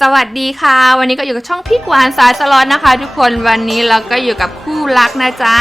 สวัสดีค่ะ วันนี้ก็อยู่กับช่องพี่กวานสายสล็อตนะคะ ทุกคนวันนี้เราก็อยู่กับคู่รักนะจ๊ะ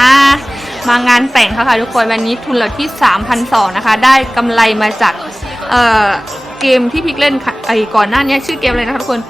มางานแต่งค่ะค่ะทุกคนวันนี้ทุนเราที่ 3,200นะคะ ได้กำไรมาจากเอ่อเกมที่พิกเล่นค่ะไอ้ก่อนหน้านี้ชื่อเกมอะไรนะคะทุกคน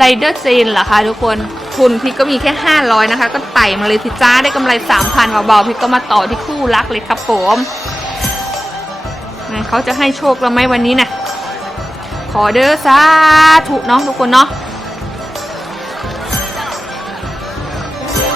Rider z a n เหรอคะทุกคนทุนพี่ก็มีแค่ 500 นะคะ ก็ไต่มาเลยสิจ้าได้กำไร 3,000เบาๆพี่ก็มาต่อที่คู่รักเลยครับผมเขาจะให้โชคเราไหมวันนี้นะข อเด้อสาธุเนาะทุกคนเนาะ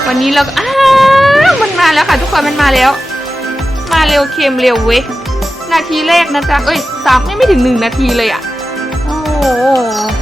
วันนี้เราก็อ้ามันมาแล้วค่ะ ทุกคนมันมาแล้ว มาเร็วเค็มเร็วเว้ยนาทีแรกนะจ๊ะเอ้ยสามไม่ไม่ถึงหนึ่งนาทีเลยอะโอ้โห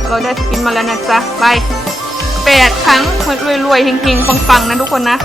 เราได้สปินมาแล้วนะจ๊ะไปแปดครั้งรวยๆเฮงๆปังๆนะทุกคนนะ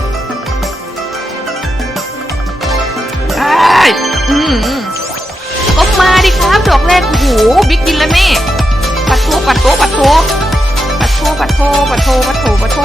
ไอ้ยอืมอืมก็มาดิครับดอกแรกโอ้โหบิ๊กดินแล้วแม่ โทปัดโตปัดโทปัดโทปัดโทปัดโทปัดโทปัดโท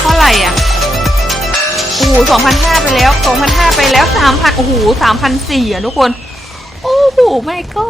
เท่าไหร่อะโอ้โหสองพันห้าไปแล้วสองพันห้าไปแล้วสามพันโอ้โหสามพันสี่อะทุกคน โอ้โหไม่ก็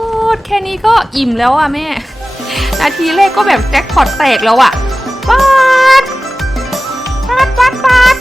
แค่นี้ก็อิ่มแล้วอะแม่ นาทีแรกก็แบบแจ็คพอตแตกแล้วอะปาดปาดปาดปาด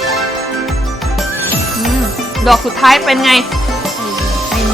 ดอกสุดท้ายเป็นไง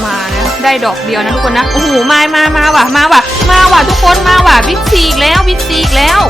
มานะได้ดอกเดียวนะทุกคนนะ โอ้โห มามามาว่ะ มาว่ะ มาว่ะทุกคน มาว่ะ บิ๊กซีอีกแล้ว บิ๊กซีอีกแล้ว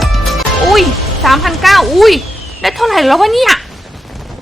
อุ้ยสามพันเก้าอุ้ย ได้เท่าไหร่แล้ววะเนี่ย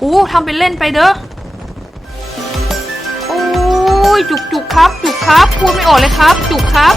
อู้ทำเป็นเล่นไปเด้อ โอ้ย จุกจุกครับ จุกครับ พูดไม่ออกเลยครับ จุกครับ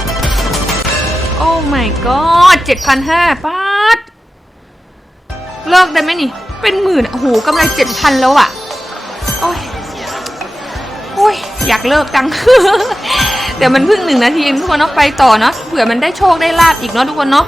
โอ้ my god เจ็ดพันห้าบาทเลิกได้ไหมนี่ เป็นหมื่น โอ้โหกำไรเจ็ดพันแล้วอะโอ้ย อยากเลิกจัง เดี๋ยวมันเพิ่งหนึ่งนาทีทุกคนเนาะไปต่อเนาะเผื่อมันได้โชคได้ลาบอีกเนาะทุกคนเนาะ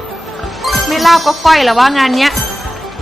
ไม่ลาบก็ก้อยแล้วว่างานเนี้ย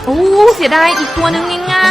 โอ้เสียดายอีกตัวนึงนี่ง่า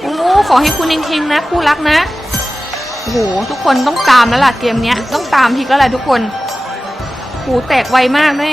โอ้ขอให้คุณเฮงๆนะ คู่รักนะโอ้โหทุกคนต้องตามแล้วล่ะเกมเนี้ยต้องตามทีก็แหละทุกคนหูแตกไวมากแม่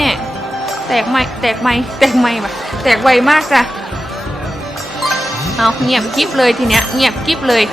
แตกไม่แตกไม่แตกไม่ปะแตกไวมากจ้ะเอาเงียบกิ๊บเลยทีเนี้ยเงียบกิ๊บเลย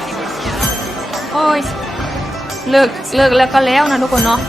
อ้ยเลิกเลิกแล้วก็แล้วนะทุกคนเนาะ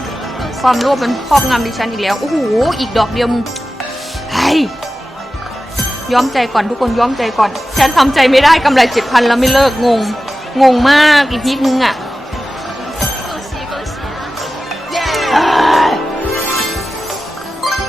ความโลภมันครอบงำดิฉันอีกแล้วโอ้โหอีกดอกเดียวมึงเฮ้ยย้อมใจก่อนทุกคนย้อมใจก่อน ฉันทำใจไม่ได้กำไรเจ็ดพันแล้วไม่เลิกงง งงมากอีกทีนึงอะ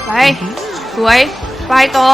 ไปสวยไปต่อ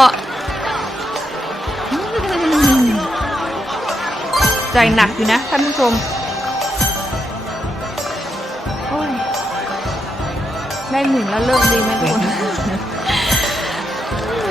ใจหนักอยู่นะท่านผู้ชม ได้หมื่นแล้วเลิกดีไหมทุกคน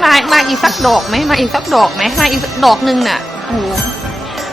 มามาอีกสักดอกไหมมาอีกสักดอกไหมมาอีกดอกหนึ่งน่ะโอ้โห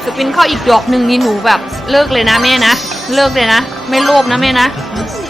สปินเข้าอีกดอกหนึ่งนี่หนูแบบเลิกเลยนะแม่นะเลิกเลยนะไม่โลภนะแม่นะ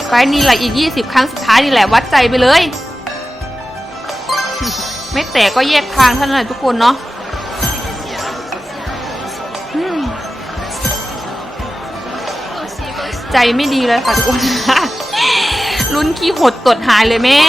ไปนี่แหละอีก20ครั้งสุดท้ายนี่แหละวัดใจไปเลย ไม่แตกก็แยกทางท่านั้นแหละทุกคนเนาะใจไม่ดีเลยค่ะทุกคน ลุ้นขี้หดตดหายเลยแม่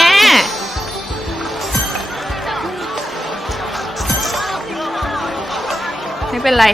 ไม่เป็นไร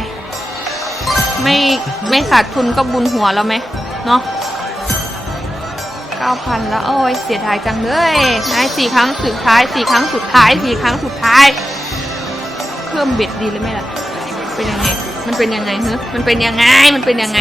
ไม่ไม่ขาดทุนก็บุญหัวแล้วไหมเนาะเก้าพันแล้ว โอ้ยเสียดายจังเลยนายสี่ครั้งสุดท้ายสี่ครั้งสุดท้ายสี่ครั้งสุดท้าย เพิ่มเบ็ดดีเลยไหมล่ะ เป็นยังไง มันเป็นยังไงเฮ้มันเป็นยังไง มันเป็นยังไง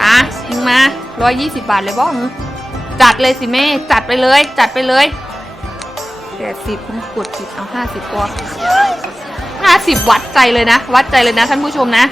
มามึงมาร้อยยี่สิบบาทเลยบ้อง จัดเลยสิแม่จัดไปเลย จัดไปเลยแปดสิบผมกดผิดเอาห้าสิบตัวห้าสิบวัดใจเลยนะ วัดใจเลยนะท่านผู้ชมนะ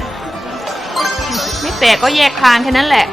ไม่แตกก็แยกทางแค่นั้นแหละ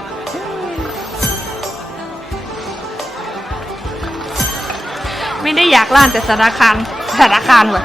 ไม่ได้อยากล่านแต่สถานการณ์สถานการณ์ว่ะ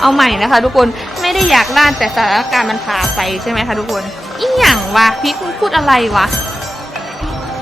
เอาใหม่นะคะ ทุกคนไม่ได้อยากล่านแต่สถานการณ์มันพาไปใช่ไหมคะทุกคนอีหยังวะพี่คุณพูดอะไรวะ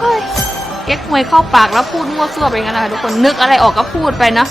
เฮ้ย เก๊กมวยเข้าปากแล้วพูดมั่วซั่วไปงั้นนะคะทุกคนนึกอะไรออกก็พูดไปนะ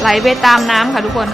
ไหลไปตามน้ำค่ะทุกคน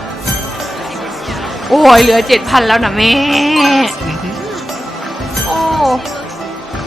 โอ้ยเหลือเจ็ดพันแล้วนะแม่โอ้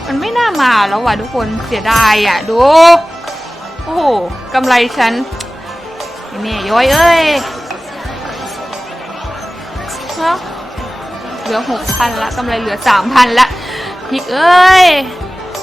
มันไม่น่ามาแล้วว่ะทุกคนเสียดายอะดู โอ้โหกำไรฉันแม่ย้อยเอ้ยเนาะเหลือหกพันละกำไรเหลือสามพันละพิกเอ้ย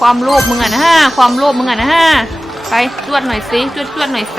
ความโลภมึงอะนะฮะความโลภมึงอะนะฮะไปจวดหน่อยซิจวดจวดหน่อยเซ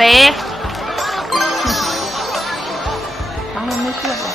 เอามันไม่จวดหรอ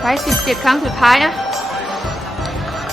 ไปสิบเจ็ดครั้งสุดท้ายนะ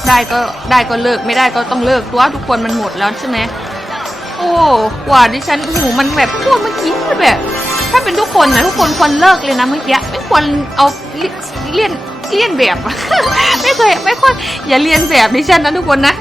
ได้ก็ได้ก็เลิกไม่ได้ก็ต้องเลิกตัวทุกคนมันหมดแล้วใช่ไหมโอ้กว่าดิฉันหูมันแบบพูดเมื่อกี้มันแบบ ถ้าเป็นทุกคนนะทุกคนควรเลิกเลยนะเมื่อกี้ไม่ควรเอาเลียนเลียนแบบ ไม่เคยไม่ค่อยอย่าเรียนแบบดิฉันนะทุกคนนะ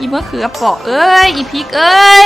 อีมะเขือเปาะเอ้ย อีพริกเอ้ย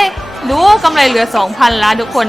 ดูกำไรเหลือสองพันละทุกคน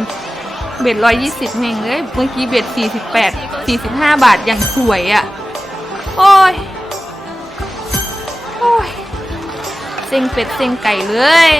เบ็ดร้อยยี่สิบเองเลยเมื่อกี้เบ็ดสี่สิบแปดสี่สิบห้าบาทอย่างสวยอะ่ะ โอ้ย โอ้ย เซ็งเป็ดเซ็งไก่เลย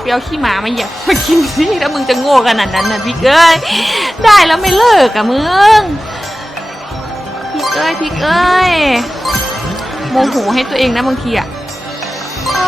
เปรียวขี้หมามาเหยียบมากินสิถ้ามึงจะโง่ขนาดนั้นนะพี่เอ้ย ได้แล้วไม่เลิกอะมึงพี่เอ้ยพี่เอ้ย โมโหให้ตัวเองนะบางทีอะอ๋อ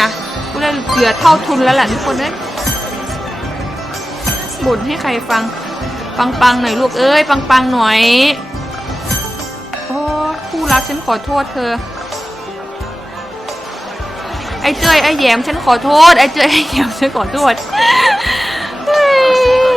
นะกูได้เหลือเท่าทุนแล้วแหละทุกคนเอ้ยบ่นให้ใครฟัง ปังปังๆหน่อยลูกเอ้ย ปังปังๆหน่อยโอ้คู่รักฉันขอโทษเธอ ไอ้เจยไอ้แยมฉันขอโทษ ไอ้เจยไอ้แยมฉันขอโทษเฮ้ย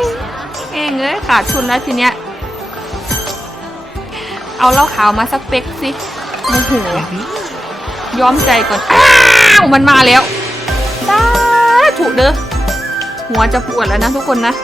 เองเอ้ยขาดทุนแล้วทีเนี้ย เอาเหล้าขาวมาสักเป๊กสิ โมโหย้อมใจก่อน อ้าวมันมาแล้วสาถูกเด้อ หัวจะปวดแล้วนะทุกคนนะ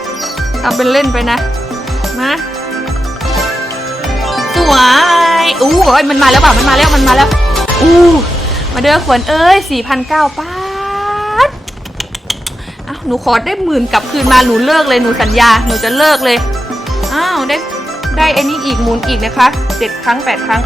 ทำเป็นเล่นไปนะมาสวยอู้เอ้ยมันมาแล้วเปล่ามันมาแล้ว มันมาแล้ว อู้มาเด้อขวัญเอ้ยสี่พันเก้าป้าดอะหนูขอได้หมื่นกลับคืนมา หนูเลิกเลย หนูสัญญา หนูจะเลิกเลย อ้าว ได้ ได้ไอ้นี่อีกหมุนอีกนะคะเจ็ดครั้งแปดครั้ง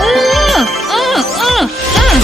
อืมอืมอืมอืม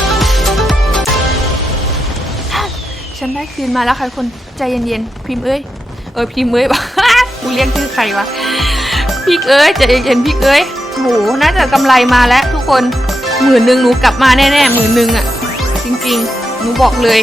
ฉันได้คืนมาแล้วค่ะคนใจเย็นๆพิมพ์เอ้ยเออพิมพ์เอ้ยกูเรียกชื่อใครวะพี่เอ้ยใจเย็นๆพี่เอ้ยโหน่าจะกำไรมาแล้วทุกคนหมื่นหนึ่งหนูกลับมาแน่ๆหมื่นหนึ่งอะจริงๆ หนูบอกเลย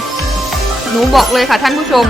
หนูบอกเลยค่ะท่านผู้ชม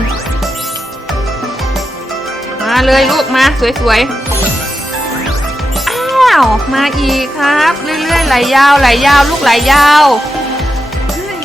มาเลยลูกมาสวยๆาวมาอีกครับ เรื่อยๆไหลยาวไหลยาว ลูกไหลยาว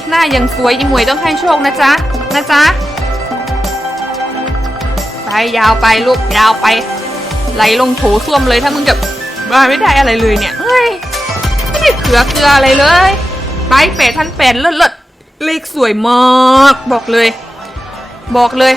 หน้ายังสวยอีหมวยต้องให้โชคนะจ๊ะนะจ๊ะไปยาวไปลูกยาวไป ไหลลงโถส้วมเลยถ้ามึงจะมาไม่ได้อะไรเลยเนี่ยเฮ้ยไม่ได้เขือเกลืออะไรเลย ไปแปดพันแปดเลิศเลิศเลขสวยมาก บอกเลย บอกเลย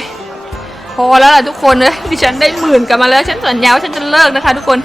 พอแล้วล่ะทุกคนเลยดิฉันได้หมื่นกลับมาแล้ว ฉันสัญญาว่าฉันจะเลิกนะคะ ทุกคน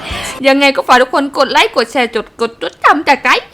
ยังไงก็ฝากทุกคนกดไลค์กดแชร์จดกดจดจำจากไกด์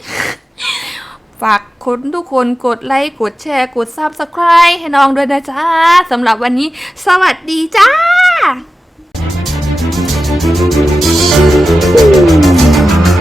ฝากคนทุกคนกดไลค์กดแชร์กดซับสไคร b e ให้น้องด้วยนะจ๊ะสำหรับวันนี้ สวัสดีจ้า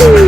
Ooh.